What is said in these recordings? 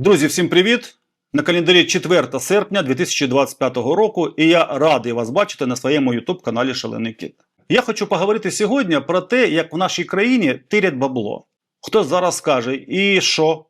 Друзі, всім привіт! На календарі 4 серпня 2025 року, і я радий вас бачити на своєму YouTube каналі Шалений Кіт. Я хочу поговорити сьогодні про те, як в нашій країні тирять бабло. Хто зараз скаже, і що?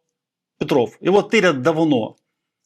Петров, його тирять давно.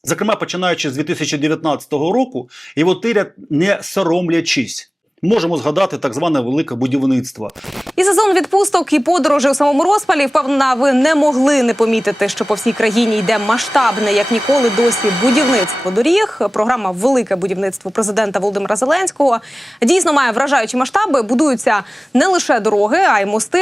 Зокрема, починаючи з 2019 року, його тирять не соромлячись. Можемо згадати так зване велике будівництво. І сезон відпусток і подорожі у самому розпалі. Впевнена, ви не могли не помітити, що по всій країні йде масштабне, як ніколи, досі будівництво доріг. Програма Велике будівництво президента Володимира Зеленського дійсно має вражаючі масштаби. Будуються не лише дороги, а й мости,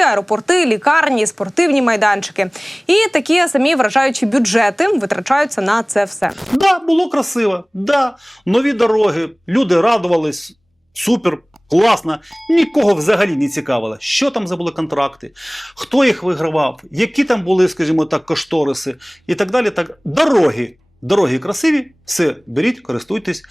аеропорти, лікарні, спортивні майданчики. І такі самі вражаючі бюджети витрачаються на це все. Да, було красиво. Да, нові дороги, люди радувались. Супер, класно. Нікого взагалі не цікавило, що там за були контракти, хто їх вигравав, які там були, скажімо так, кошториси і так далі. Так. Дороги. Дороги красиві, все беріть, користуйтесь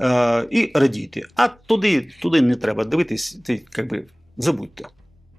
е- і радійте. А туди, туди не треба дивитись, ти, якби, забудьте.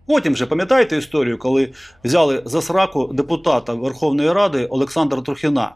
Потім же пам'ятаєте історію, коли взяли за сраку депутата Верховної Ради Олександра Трухіна,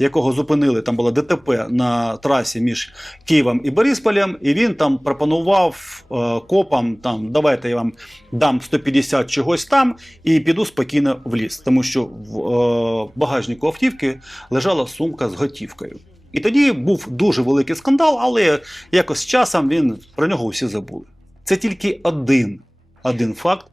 якого зупинили, там було ДТП на трасі між Києвом і Борисполем, і він там пропонував е, копам: там давайте я вам дам 150 чогось там і піду спокійно в ліс, тому що в е, багажнику автівки лежала сумка з готівкою. І тоді був дуже великий скандал, але якось з часом він про нього всі забули. Це тільки один, один факт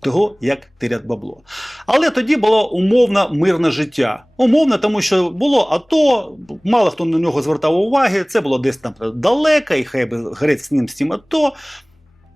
того, як тирять бабло. Але тоді було умовно мирне життя. Умовно, тому що було АТО, мало хто на нього звертав уваги, це було десь там далеко, і хай би грець з ним з тим АТО.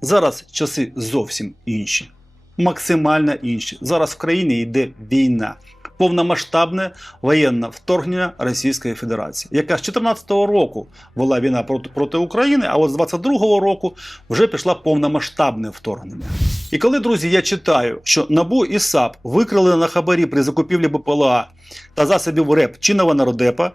Зараз часи зовсім інші, максимально інші. Зараз в країні йде війна. Повномасштабне воєнне вторгнення Російської Федерації, яка з 2014 року вела війна проти, проти України, а от з 2022 року вже пішла повномасштабне вторгнення. І коли, друзі, я читаю, що НАБУ і САП викрили на хабарі при закупівлі БПЛА та засобів РЕП чинного нардепа,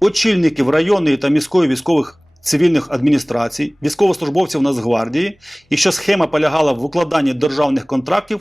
очільників районної та міської військових цивільних адміністрацій, військовослужбовців Нацгвардії, і що схема полягала в укладанні державних контрактів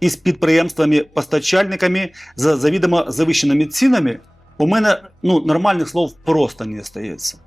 із підприємствами-постачальниками за завідомо завищеними цінами, у мене ну, нормальних слов просто не стається.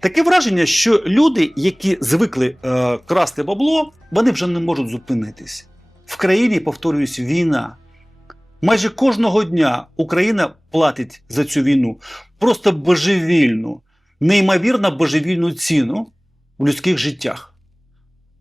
Таке враження, що люди, які звикли е, красти бабло, вони вже не можуть зупинитись. В країні, повторююсь, війна. Майже кожного дня Україна платить за цю війну просто божевільну, неймовірно божевільну ціну в людських життях.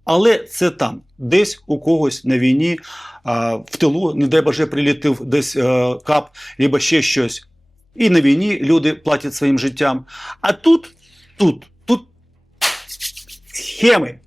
Але це там, десь у когось на війні, в тилу, не дай Боже, прилітив десь е, кап, або ще щось. І на війні люди платять своїм життям. А тут, тут, тут схеми,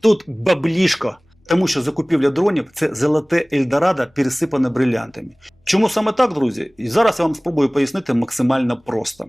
тут баблішко. Тому що закупівля дронів це золоте Ельдорадо, пересипане брилянтами. Чому саме так, друзі? І зараз я вам спробую пояснити максимально просто.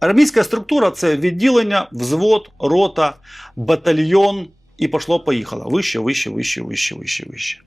Армійська структура це відділення, взвод, рота, батальйон і пішло-поїхало. Вище, вище, вище, вище, вище, вище.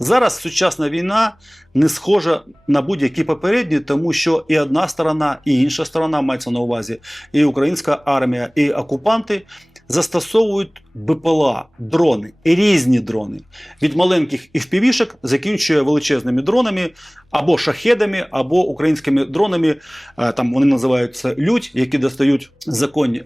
Зараз сучасна війна не схожа на будь-які попередні, тому що і одна сторона, і інша сторона мається на увазі, і українська армія, і окупанти застосовують БПЛА, дрони, різні дрони. Від маленьких FPV-шок закінчує величезними дронами або шахедами, або українськими дронами. е, Там вони називаються лють, які достають законні е,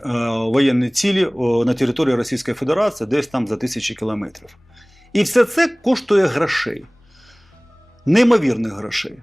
воєнні цілі е, на території Російської Федерації, десь там за тисячі кілометрів. І все це коштує грошей, неймовірних грошей.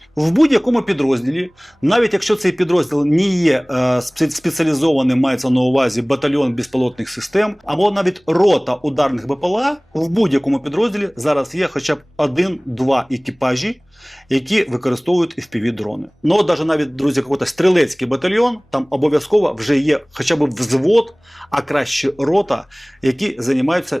В будь-якому підрозділі, навіть якщо цей підрозділ не є е, спеціалізованим, мається на увазі батальйон безпілотних систем, або навіть рота ударних БПЛА, в будь-якому підрозділі зараз є хоча б один-два екіпажі, які використовують FPV-дрони. Ну, от навіть, навіть, друзі, якийсь стрілецький батальйон, там обов'язково вже є хоча б взвод, а краще рота, які займаються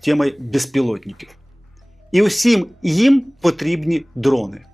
темою безпілотників. І усім їм потрібні дрони.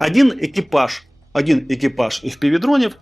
Один екіпаж, один екіпаж FPV-дронів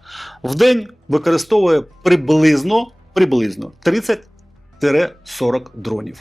в день використовує приблизно, приблизно 30-40 дронів.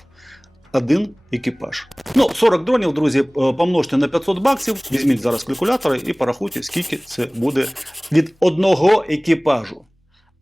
Один екіпаж. Ну, 40 дронів, друзі, е, помножте на 500 баксів, візьміть зараз калькулятори і порахуйте, скільки це буде від одного екіпажу.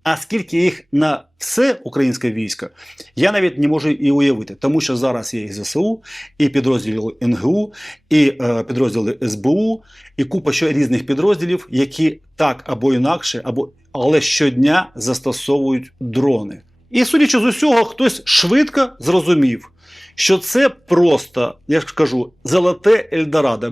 А скільки їх на все українське військо, я навіть не можу і уявити, тому що зараз є і ЗСУ, і підрозділи НГУ, і е, підрозділи СБУ, і купа ще різних підрозділів, які так або інакше, або але щодня застосовують дрони. І судячи з усього, хтось швидко зрозумів, що це просто, я ж кажу, золоте Ельдорадо,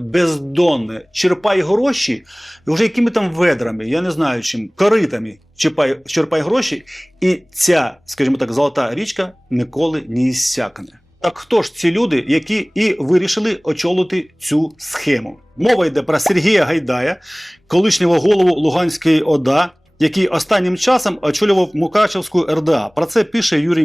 бездонне, черпай гроші, і вже якими там ведрами, я не знаю чим, коритами черпай, черпай гроші, і ця, скажімо так, золота річка ніколи не іссякне. Так хто ж ці люди, які і вирішили очолити цю схему? Мова йде про Сергія Гайдая, колишнього голову Луганської ОДА, який останнім часом очолював Мукачевську РДА. Про це пише Юрій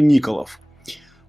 Ніколов.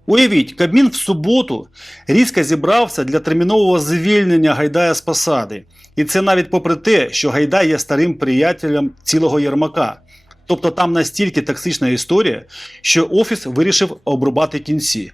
Уявіть, Кабмін в суботу різко зібрався для термінового звільнення Гайдая з посади. І це навіть попри те, що Гайдай є старим приятелем цілого Єрмака. Тобто там настільки токсична історія, що офіс вирішив обрубати кінці.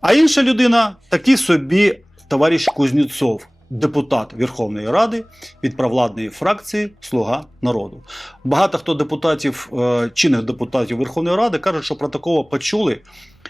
А інша людина такий собі товариш Кузнєцов, депутат Верховної Ради від провладної фракції Слуга народу. Багато хто депутатів, е, чинних депутатів Верховної Ради кажуть, що про такого почули,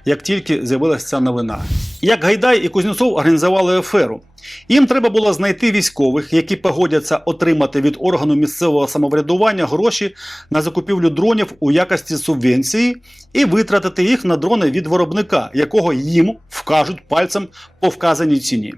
як тільки з'явилася ця новина. Як Гайдай і Кузнєцов організували аферу. Їм треба було знайти військових, які погодяться отримати від органу місцевого самоврядування гроші на закупівлю дронів у якості субвенції і витратити їх на дрони від виробника, якого їм вкажуть пальцем по вказаній ціні.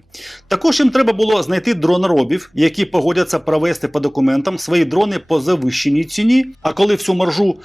Також їм треба було знайти дроноробів, які погодяться провести по документам свої дрони по завищеній ціні. А коли всю маржу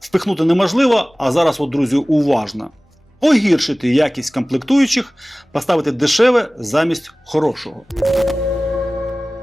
впихнути неможливо, а зараз, от, друзі, уважно. Погіршити якість комплектуючих, поставити дешеве замість хорошого.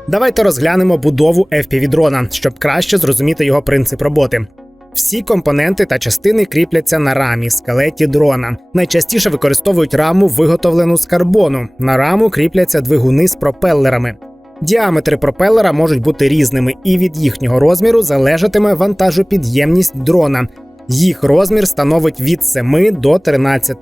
Давайте розглянемо будову FPV-дрона, щоб краще зрозуміти його принцип роботи. Всі компоненти та частини кріпляться на рамі, скелеті дрона. Найчастіше використовують раму, виготовлену з карбону. На раму кріпляться двигуни з пропелерами. Діаметри пропелера можуть бути різними, і від їхнього розміру залежатиме вантажопідємність дрона. Їх розмір становить від 7 до 13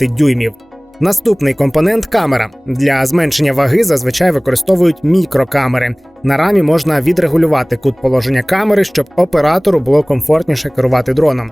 дюймів. Наступний компонент камера. Для зменшення ваги зазвичай використовують мікрокамери. На рамі можна відрегулювати кут положення камери, щоб оператору було комфортніше керувати дроном.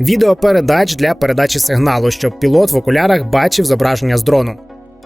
Відеопередач для передачі сигналу, щоб пілот в окулярах бачив зображення з дрону.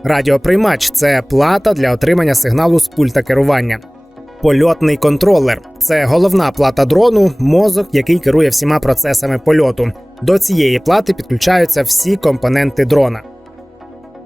Радіоприймач це плата для отримання сигналу з пульта керування. Польотний контролер це головна плата дрону, мозок, який керує всіма процесами польоту. До цієї плати підключаються всі компоненти дрона.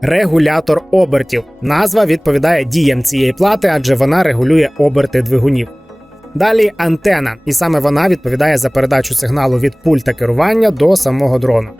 Регулятор обертів. Назва відповідає діям цієї плати, адже вона регулює оберти двигунів. Далі антена, і саме вона відповідає за передачу сигналу від пульта керування до самого дрону.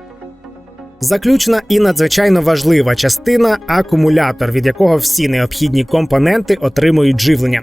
Заключна і надзвичайно важлива частина акумулятор, від якого всі необхідні компоненти отримують живлення.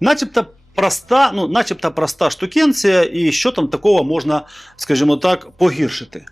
Начебто проста, ну, начебто проста штукенція, і що там такого можна, скажімо так, погіршити.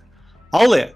Але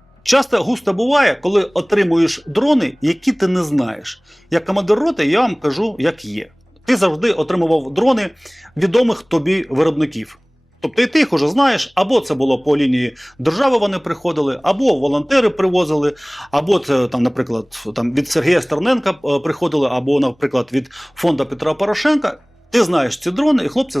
часто густо буває, коли отримуєш дрони, які ти не знаєш. Як командир роти, я вам кажу, як є. Ти завжди отримував дрони відомих тобі виробників. Тобто і ти їх уже знаєш, або це було по лінії держави, вони приходили, або волонтери привозили, або це там, наприклад, там від Сергія Стерненка е, приходили, або, наприклад, від фонду Петра Порошенка. Ти знаєш ці дрони, і хлопці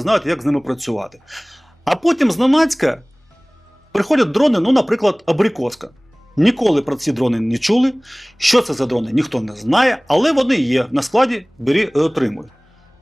знають, як з ними працювати. А потім зненацька приходять дрони, ну, наприклад, Абрикоска. Ніколи про ці дрони не чули. Що це за дрони, ніхто не знає, але вони є. На складі бері і.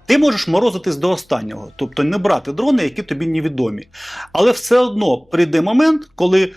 Ти можеш морозитись до останнього, тобто не брати дрони, які тобі невідомі. Але все одно прийде момент, коли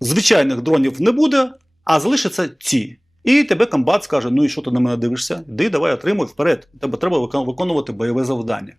звичайних дронів не буде, а залишаться ці. І тебе комбат скаже: ну і що ти на мене дивишся? Йди, давай отримуй вперед. Тебе треба виконувати бойове завдання.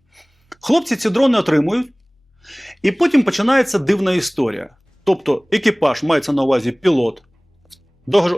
Хлопці ці дрони отримують, і потім починається дивна історія. Тобто екіпаж мається на увазі пілот,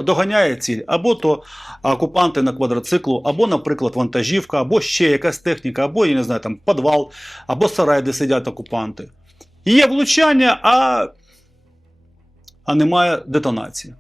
доганяє ціль, або то окупанти на квадроциклу, або, наприклад, вантажівка, або ще якась техніка, або, я не знаю, там підвал, або сарай, де сидять окупанти. І є влучання, а, а немає детонації.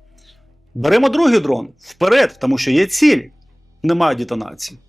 Беремо другий дрон вперед, тому що є ціль, немає детонації.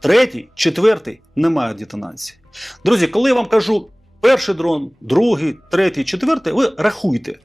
Третій, четвертий немає детонації. Друзі, коли я вам кажу перший дрон, другий, третій, четвертий, ви рахуйте.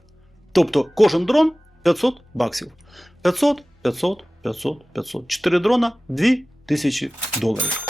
Тобто кожен дрон 500 баксів. 500, 500, 500, 500. 4 дрона 2000 доларів.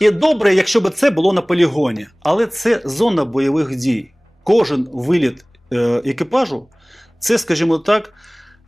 І добре, якщо б це було на полігоні, але це зона бойових дій. кожен виліт е, екіпажу це, скажімо так,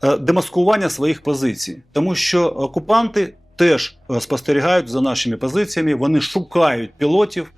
е, демаскування своїх позицій. Тому що окупанти теж е, спостерігають за нашими позиціями, вони шукають пілотів.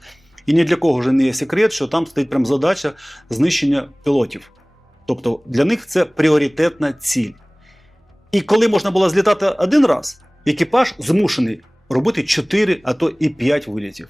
І ні для кого вже не є секрет, що там стоїть прям задача знищення пілотів. Тобто для них це пріоритетна ціль. І коли можна було злітати один раз, екіпаж змушений робити 4, а то і 5 вилітів.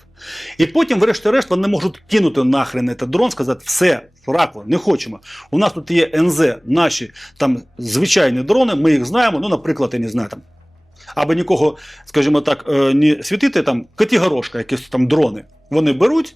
І потім, врешті-решт, вони можуть кинути нахрен цей дрон, сказати, все, раку, не хочемо. У нас тут є НЗ, наші там звичайні дрони, ми їх знаємо, ну, наприклад, я не знаю там. Аби нікого, скажімо так, е, не світити, там катігорошка, якісь там дрони. Вони беруть,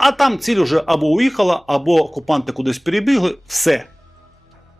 а там ціль вже або уїхала, або окупанти кудись перебігли, все.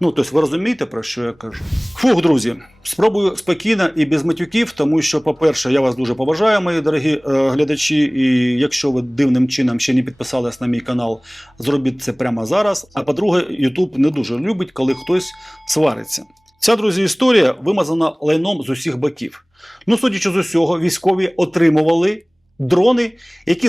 Ну, тобто ви розумієте, про що я кажу. Фух, друзі, спробую спокійно і без матюків, тому що, по-перше, я вас дуже поважаю, мої дорогі е, глядачі. І якщо ви дивним чином ще не підписались на мій канал, зробіть це прямо зараз. А по-друге, YouTube не дуже любить, коли хтось свариться. Ця, друзі, історія вимазана лайном з усіх боків. Ну, судячи з усього, військові отримували дрони, які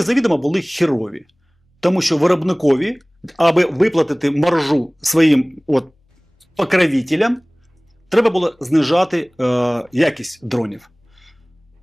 завідомо були херові. Тому що виробникові, аби виплатити маржу своїм от, покровителям, треба було знижати е, якість дронів.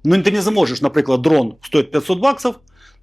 Ну, ти не зможеш, наприклад, дрон стоїть 500 баксів,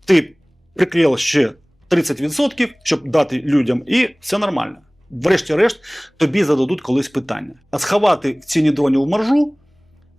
ти приклеїв ще 30%, щоб дати людям, і все нормально. Врешті-решт, тобі зададуть колись питання. А сховати в ціні дронів маржу,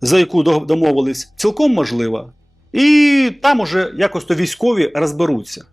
за яку домовились, цілком можливо. І там уже якось то військові розберуться.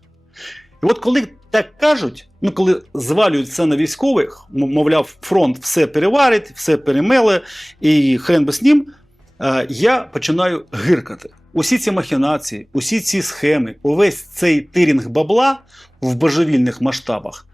І от коли так кажуть, ну коли звалюють це на військових, мовляв, фронт все переварить, все перемеле, і хрен би з ним, е, я починаю гиркати. Усі ці махінації, усі ці схеми, увесь цей тирінг бабла в божевільних масштабах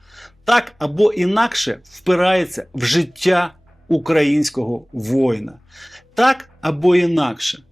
так або інакше впирається в життя українського воїна. Так або інакше.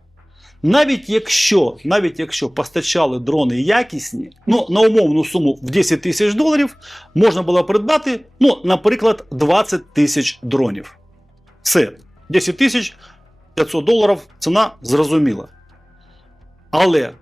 Навіть якщо, навіть якщо постачали дрони якісні, ну на умовну суму в 10 тисяч доларів можна було придбати, ну, наприклад, 20 тисяч дронів. Все, 10 тисяч 500 доларів ціна зрозуміла. Але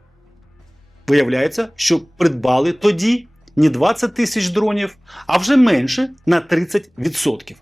виявляється, що придбали тоді не 20 тисяч дронів, а вже менше на 30%.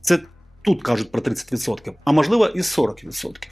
Це тут кажуть про 30%, а можливо і 40%.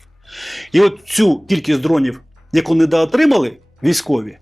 І от цю кількість дронів, яку недоотримали військові,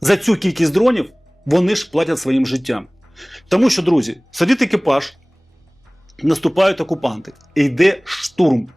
за цю кількість дронів вони ж платять своїм життям. Тому що, друзі, сидить екіпаж, наступають окупанти, і йде штурм.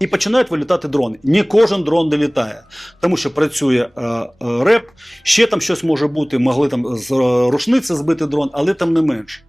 І починають вилітати дрони. Не кожен дрон долітає, тому що працює е, е, реп, ще там щось може бути, могли там з е, рушниці збити дрон, але там не менше.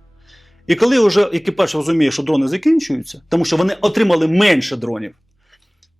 І коли вже екіпаж розуміє, що дрони закінчуються, тому що вони отримали менше дронів,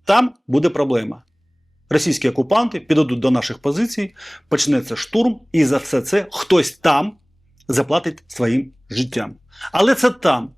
там буде проблема. Російські окупанти підійдуть до наших позицій, почнеться штурм, і за все це хтось там заплатить своїм життям. Але це там,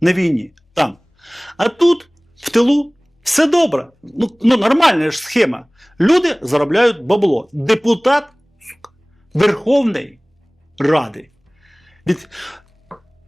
на війні, там. А тут, в тилу, все добре. Ну, ну нормальна ж схема. Люди заробляють бабло. Депутат Верховної Ради. Від,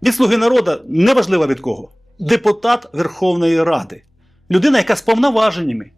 від Слуги народу, неважливо від кого. Депутат Верховної Ради. Людина, яка з повноваженнями.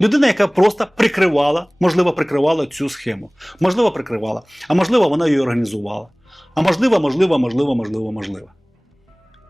Людина, яка просто прикривала, можливо, прикривала цю схему. Можливо, прикривала. А можливо, вона її організувала. А можливо, можливо, можливо, можливо, можливо.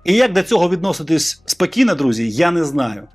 І як до цього відноситись спокійно, друзі, я не знаю.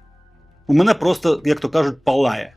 У мене просто, як то кажуть, палає.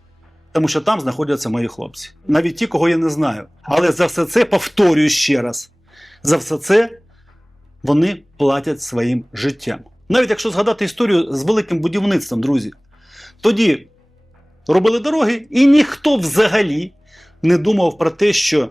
Тому що там знаходяться мої хлопці. Навіть ті, кого я не знаю. Але за все це повторюю ще раз: за все це вони платять своїм життям. Навіть якщо згадати історію з великим будівництвом, друзі, тоді робили дороги, і ніхто взагалі не думав про те, що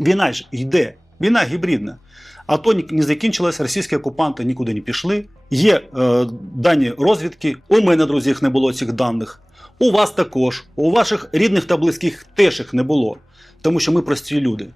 війна ж йде, війна гібридна. А то не закінчилась, російські окупанти нікуди не пішли. Є е, дані розвідки. У мене, друзі, їх не було цих даних. У вас також, у ваших рідних та близьких теж їх не було, тому що ми прості люди.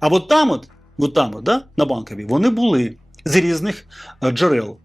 А от там, от, от там, от, да, на банковій, вони були з різних е, джерел.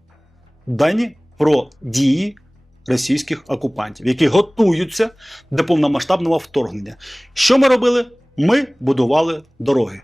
Дані про дії російських окупантів, які готуються до повномасштабного вторгнення. Що ми робили? Ми будували дороги.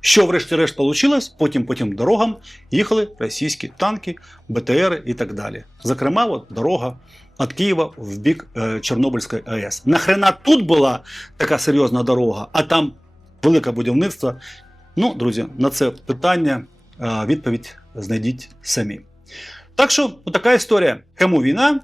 Що врешті-решт вийшло? Потім по тим дорогам їхали російські танки, БТР і так далі. Зокрема, от дорога від Києва в бік е, Чорнобильської АЕС. Нахрена тут була така серйозна дорога, а там велике будівництво. Ну, друзі, на це питання Е, Відповідь знайдіть самі. Так що, така історія. Кому війна,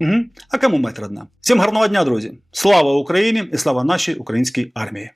угу. а кому метр одна. Всім гарного дня, друзі! Слава Україні і слава нашій українській армії!